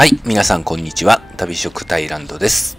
はい、皆さんこんにちは。旅食タイランドです。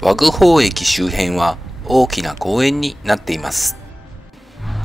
和具宝駅周辺は大きな公園になっています。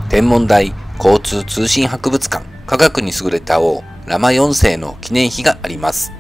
天文台交通通信博物館科学に優れた王ラマ4世の記念碑があります。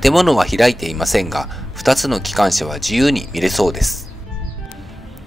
建物は開いていませんが、2つの機関車は自由に見れそうです。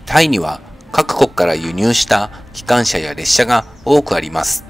タイには各国から輸入した機関車や列車が多くあります。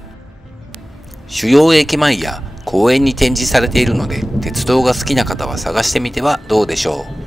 主要駅前や公園に展示されているので、鉄道が好きな方は探してみてはどうでしょう。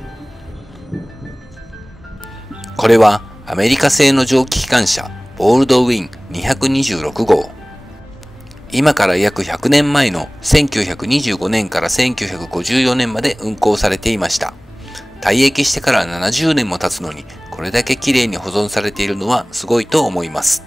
これはアメリカ製の蒸気機関車、ボールドウィン226号。今から約100年前の1925年から1954年まで運行されていました。退役してから70年も経つのに、これだけ綺麗に保存されているのはすごいと思います。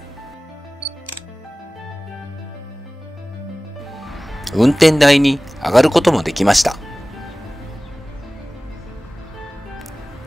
運転台に上がることもできました。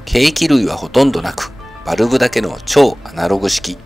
計器類はほとんどなく、バルブだけの超アナログ式。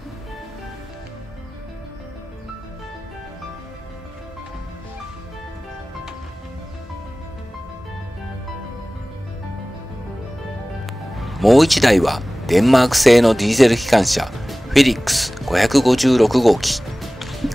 もう一台はデンマーク製のディーゼル機関車フェリックス556号機。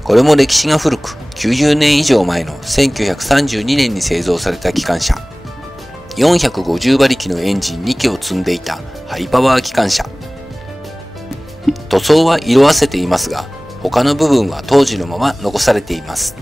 これも歴史が古く90年以上前の1932年に製造された機関車。450馬力のエンジン2機を積んでいたハイパワー機関車。塗装は色あせていますが、他の部分は当時のまま残されています。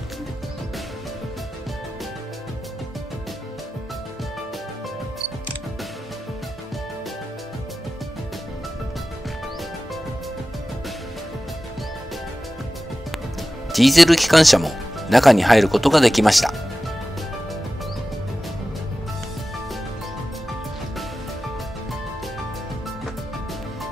ディーゼル機関車も中に入ることができました。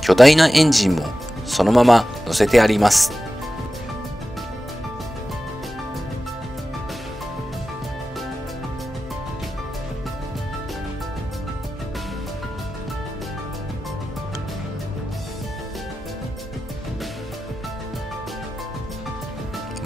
巨大なエンジンもそのまま乗せてあります。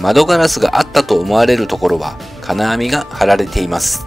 窓ガラスがあったと思われるところは金網が張られています。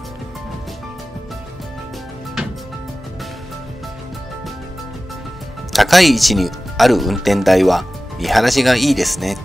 高い位置にある運転台は見晴らしがいいですね。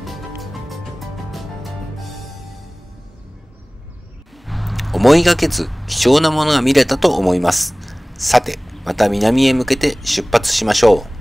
思いがけず貴重なものが見れたと思います。さて、また南へ向けて出発しましょう。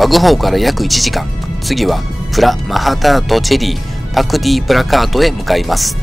ワグホーから約1時間、次はプラ・マハタート・チェリー・パクディ・プラカートへ向かいます。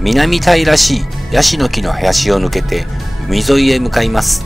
南タイらしいヤシの木の林を抜けて海沿いへ向かいます。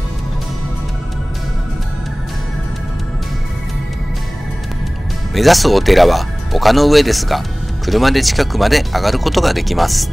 目指すお寺は丘の上ですが、車で近くまで上がることができます。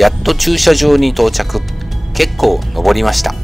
やっと駐車場に到着。結構登りました。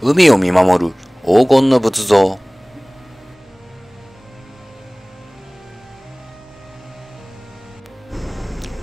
海を見守る黄金の仏像。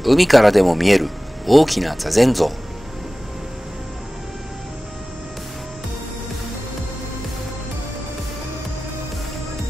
海からでも見える大きな座禅像。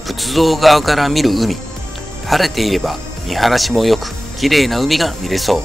仏像側から見る海。晴れていれば見晴らしも良く、綺麗な海が見れそう。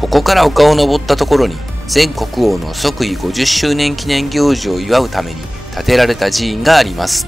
ここから丘を登ったところに前国王の即位50周年記念行事を祝うために建てられた寺院があります。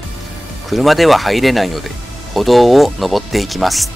車では入れないので歩道を登っていきます。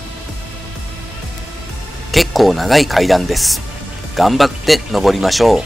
結構長い階段です。頑張って登りましょう。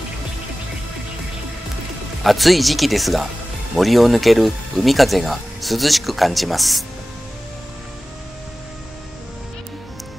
暑い時期ですが森を抜ける海風が涼しく感じます。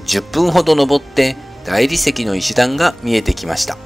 10分ほど登って大理石の石段が見えてきました。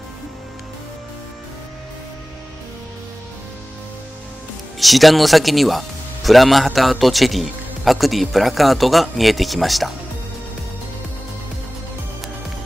石段の先にはプラマハタートチェリー、パクディプラカートが見えてきました。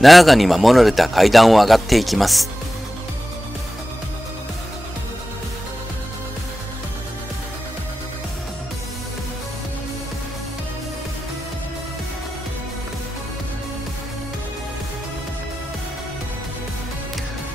長に守られた階段を上がっていきます。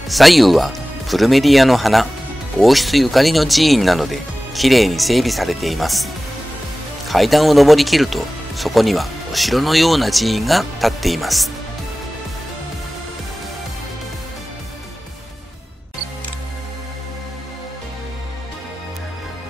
左右はプルメリアの花、王室ゆかりの寺院なので、きれいに整備されています。階段を上りきると、そこにはお城のような寺院が建っています。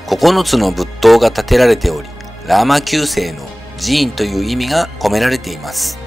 9つの仏塔が建てられており、ラーマ9世の寺院という意味が込められています。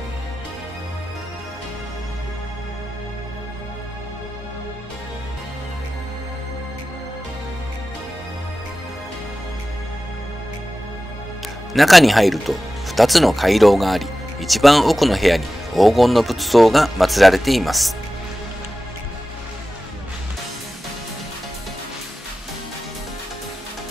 中に入ると2つの回廊があり、一番奥の部屋に黄金の仏像が祀られています。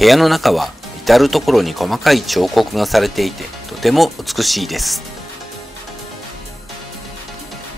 部屋の中は至る所に細かい彫刻がされていてとても美しいです。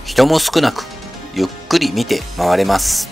人も少なくゆっくり見て回れます。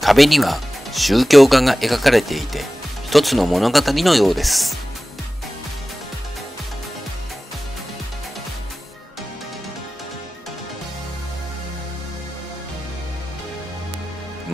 壁には宗教画が描かれていて一つの物語のようです。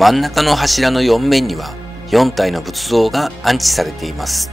真ん中の柱の4面には4体の仏像が安置されています。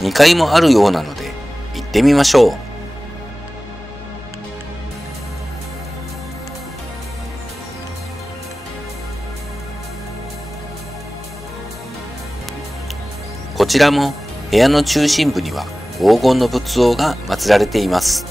2階もあるようなので行ってみましょう。こちらも部屋の中心部には黄金の仏像が祀られています。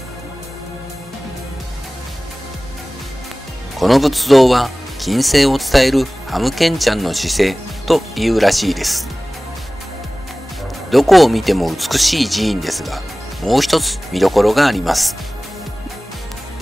この仏像は金星を伝えるハムケンちゃんの姿勢というらしいです。どこを見ても美しい寺院ですが、もう一つ見どころがあります。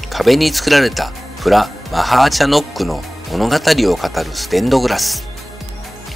壁に作られたプラ・マハーチャノックの物語を語るステンドグラス。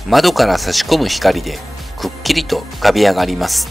窓から差し込む光でくっきりと浮かび上がります。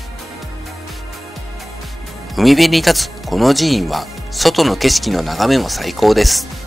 海辺に立つこの寺院は外の景色の眺めも最高です。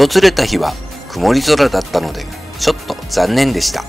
訪れた日は曇り空だったのでちょっと残念でした。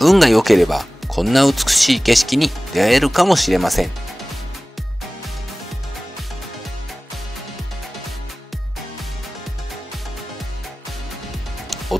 運が良ければこんな美しい景色に出会えるかもしれません。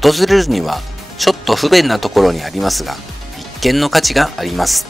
訪れるにはちょっと不便なところにありますが、一見の価値があります。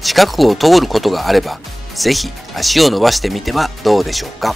近くを通ることがあれば、ぜひ足を伸ばしてみてはどうでしょうか。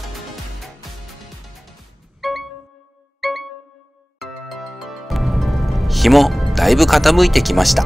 日もだいぶ傾いてきました。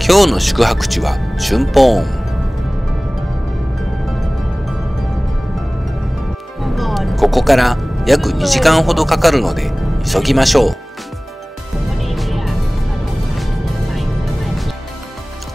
今日の宿泊地は春ポーン。ここから約2時間ほどかかるので急ぎましょう。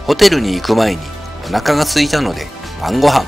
ホテルに行く前にお腹が空いたので晩ご飯。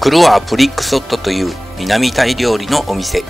クロアプリックソットという南タイ料理のお店。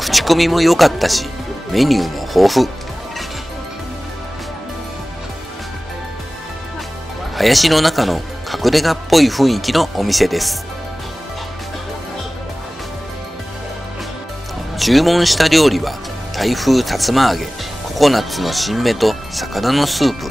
口コミも良かったしメニューも豊富。林の中の隠れ家っぽい雰囲気のお店です。注文した料理は台風竜田揚げココナッツの新芽と魚のスープ、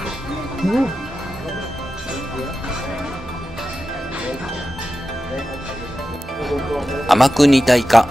甘く煮たイカ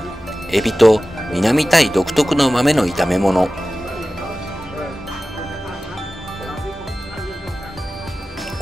エビと南タイ独特の豆の炒め物。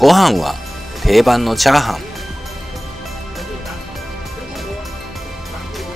ご飯は定番のチャーハン。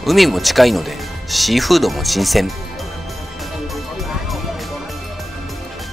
海も近いのでシーフードも新鮮。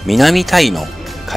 南タイの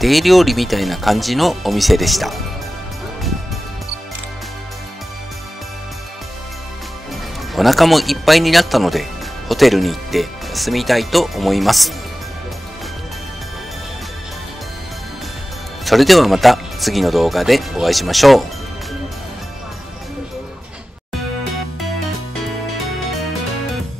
家庭料理みたいな感じのお店でした。お腹もいっぱいになったのでホテルに行って休みたいと思います。それではまた次の動画でお会いしましょう。